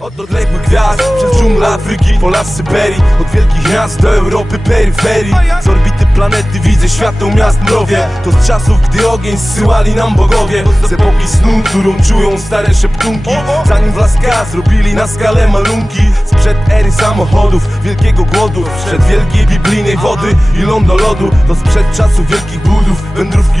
Od odległych gwiazd, przez dżunglę Afryki Po las Syberii, od wielkich miast do Europy, peryferii Z orbity planety widzę światło miast mrowie To z czasów, gdy ogień zsyłali nam bogowie. Z epoki snu, którą czują stare szeptunki. Zanim w Laska zrobili na skalę malunki. Sprzed ery samochodów, wielkiego głodu. Sprzed wielkiej biblijnej wody i lądolodu To sprzed czasów wielkich budów, wędrówki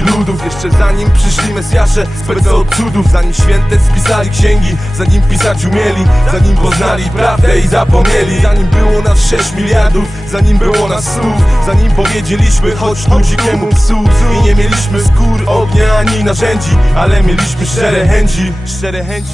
ludów. Jeszcze zanim przyszli Mesjasze, spece od cudów. Zanim święte spisali księgi, zanim pisać umieli. Zanim poznali prawdę i zapomnieli. Zanim było nas 6 miliardów, zanim było nas stów Zanim powiedzieliśmy chodź tu dzikiemu psu. I nie mieliśmy skór, ognia ani narzędzi Ale mieliśmy szczere chęci, szczere chęci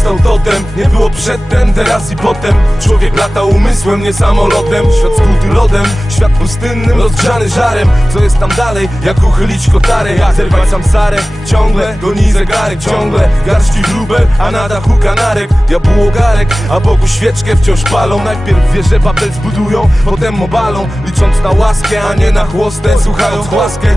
zanim powstał totem. Nie było przedtem, teraz i potem. Człowiek latał umysłem, nie samolotem Świat skuty lodem, świat pustynnym Rozgrzany żarem, co jest tam dalej? Jak uchylić kotarę, jak zerwać samsarę Ciągle goni zegarek, ciągle Garści wróbel, a na dachu kanarek. Diabłu ogarek, a Bogu świeczkę wciąż palą. Najpierw wieże Babel zbudują, potem obalą Licząc na łaskę, a nie na chłostę. Słuchając łaskę,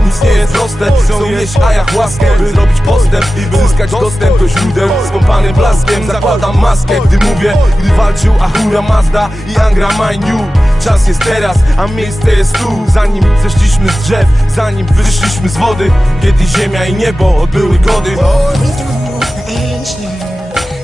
nic nie jest proste. Chcą jeść ajach łaskę, by zrobić postęp I by zyskać dostęp do źródeł. Skąpany blaskiem, zakładam maskę Gdy mówię, gdy walczył Ahura Mazda i Angra Mainyu Czas jest teraz, a miejsce jest tu. Zanim zeszliśmy z drzew, zanim wyszliśmy z wody. Kiedy ziemia i niebo odbyły gody.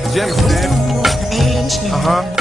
Idziemy z tym. Aha